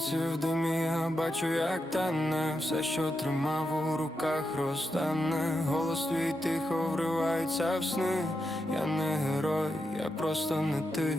вулиці в димі, я бачу, як тане. Все, що тримав у руках, розтане. Голос твій тихо вривається в сни. Я не герой, я просто не ти.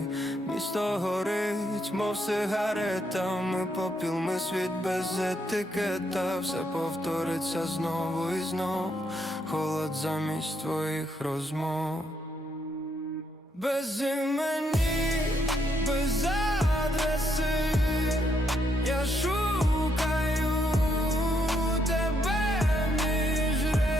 Місто горить, мов сигарета. Ми попіл, ми світ без етикета. Все повториться знову і знов. Холод замість твоїх розмов. Без імені,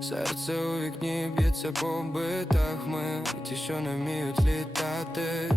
Серце у вікні б'ється по битах ми ті, що не вміють літати.